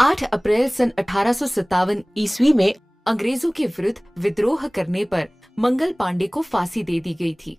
8 अप्रैल सन अठारह ईस्वी में अंग्रेज़ों के विरुद्ध विद्रोह करने पर मंगल पांडे को फांसी दे दी गई थी।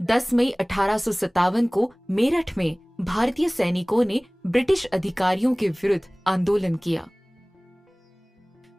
10 मई अठारह को मेरठ में भारतीय सैनिकों ने ब्रिटिश अधिकारियों के विरुद्ध आंदोलन किया।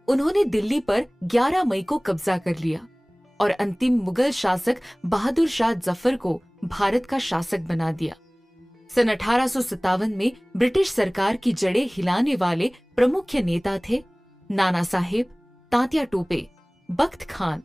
उन्होंने दिल्ली पर 11 मई को कब्जा कर लिया और अंतिम मुगल शासक बहादुर शाह ज़फ़र को भारत का शासक बना दिया। सन अठारह में ब्रिटिश सरकार की जड़ें हिलाने वाले प्रमुख नेता थे। नाना साहेब, तांत्या टोपे, बख्त खान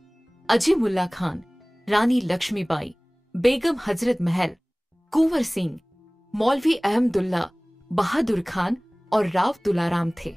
अजीमुल्ला खान, रानी लक्ष्मीबाई, बेगम हज़रत महल, कुंवर सिंह, मौलवी अहमदुल्ला, बहादुर खान और राव तुलाराम थे।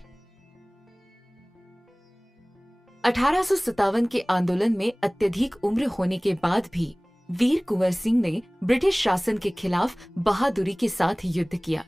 अठारह के आंदोलन में अत्यधिक उम्र होने के बाद भी वीर कुंवर सिंह ने ब्रिटिश शासन के खिलाफ बहादुरी के साथ युद्ध किया।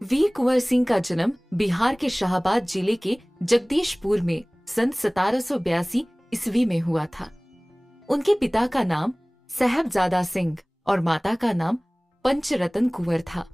वीर कुंवर सिंह का जन्म बिहार के शाहबाद ज़िले के जगदीशपुर में सन सतारह सौ बयासी ईस्वी में हुआ था। उनके पिता का नाम साहबजादा सिंह और माता का नाम पंचरतन कुंवर था।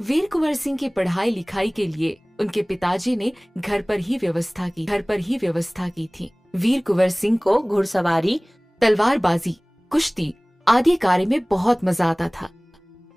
वीर कुंवर सिंह की पढ़ाई लिखाई के लिए उनके पिताजी ने घर पर ही व्यवस्था की, घर पर ही व्यवस्था की थी। वीर कुंवर सिंह को घुड़सवारी, तलवारबाजी, कुश्ती आदि कार्य में बहुत मज़ा आता था,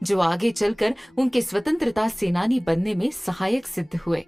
जो आगे चलकर उनके स्वतंत्रता सेनानी बनने में सहायक सिद्ध हुए।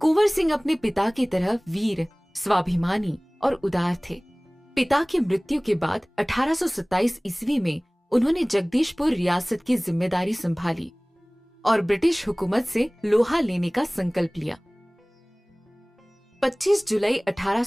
कुंवर सिंह अपने पिता की तरह वीर, स्वाभिमानी और उदार थे। पिता की मृत्यु के बाद 1827 ईस्वी में उन्होंने जगदीशपुर रियासत की ज़िम्मेदारी संभाली। और ब्रिटिश हुकूमत से लोहा लेने का संकल्प लिया। 25 जुलाई अठारह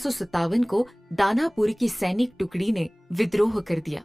को दानापुर की सैनिक टुकड़ी ने विद्रोह कर दिया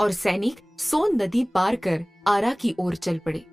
और सैनिक सोन नदी पार कर आरा की ओर चल पड़े।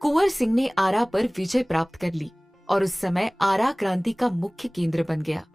कुंवर सिंह ने आरा पर विजय प्राप्त कर ली और उस समय आरा क्रांति का मुख्य केंद्र बन गया।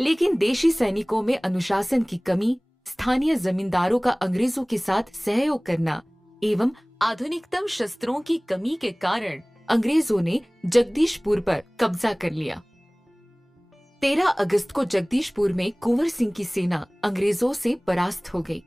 लेकिन देशी सैनिकों में अनुशासन की कमी, स्थानीय जमींदारों का अंग्रेज़ों के साथ सहयोग करना एवं आधुनिकतम शस्त्रों की कमी के कारण अंग्रेज़ों ने जगदीशपुर पर कब्जा कर लिया। 13 अगस्त को जगदीशपुर में कुंवर सिंह की सेना अंग्रेज़ों से परास्त हो गई।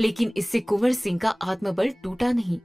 लेकिन इससे कुंवर सिंह का आत्मबल टूटा नहीं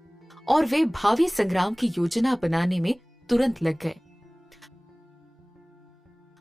और वे भावी संग्राम की योजना बनाने में तुरंत लग गए।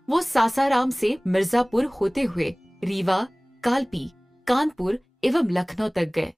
वो सासाराम से मिर्जापुर होते हुए रीवा, कालपी, कानपुर एवं लखनऊ तक गए।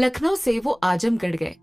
लखनऊ से वो आजमगढ़ गए।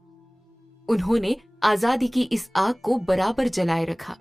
उन्होंने आज़ादी की इस आग को बराबर जलाए रखा।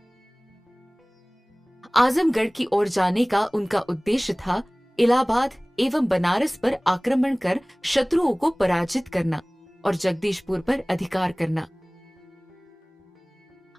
आजमगढ़ की ओर जाने का उनका उद्देश्य था इलाहाबाद एवं बनारस पर आक्रमण कर शत्रुओं को पराजित करना और जगदीशपुर पर अधिकार करना।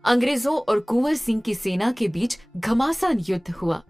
अंग्रेज़ों और कुंवर सिंह की सेना के बीच घमासान युद्ध हुआ।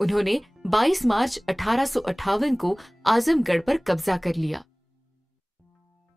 उन्होंने 22 मार्च अठारह को आजमगढ़ पर कब्जा कर लिया।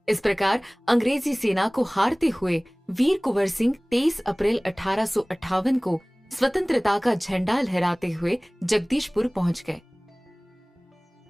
इस प्रकार अंग्रेज़ी सेना को हारते हुए वीर कुंवर सिंह 23 अप्रैल अठारह को स्वतंत्रता का झंडा लहराते हुए जगदीशपुर पहुँच गए।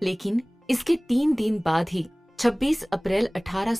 लेकिन इसके तीन दिन बाद ही 26 अप्रैल अठारह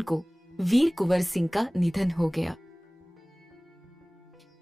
को वीर कुंवर सिंह का निधन हो गया।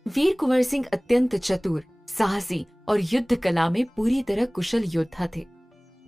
वीर कुंवर सिंह अत्यंत चतुर, साहसी और युद्ध कला में पूरी तरह कुशल योद्धा थे।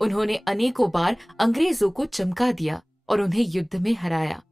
उन्होंने अनेकों बार अंग्रेज़ों को चमका दिया। और उन्हें युद्ध में हराया।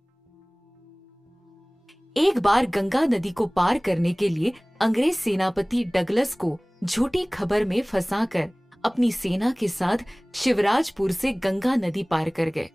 एक बार गंगा नदी को पार करने के लिए अंग्रेज़ सेनापति डगलस को झूठी खबर में फंसाकर अपनी सेना के साथ शिवराजपुर से गंगा नदी पार कर गए।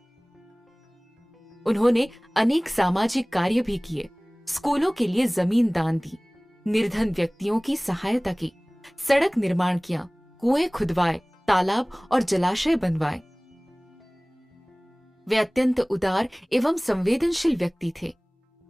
उन्होंने अनेक सामाजिक कार्य भी किए। स्कूलों के लिए ज़मीन दान दी, निर्धन व्यक्तियों की सहायता की, सड़क निर्माण किया, कुएँ खुदवाए, तालाब और जलाशय बनवाए। वे अत्यंत उदार एवं संवेदनशील व्यक्ति थे।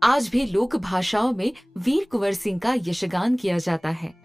आज भी लोक भाषाओं में वीर कुंवर सिंह का यशगान किया जाता है।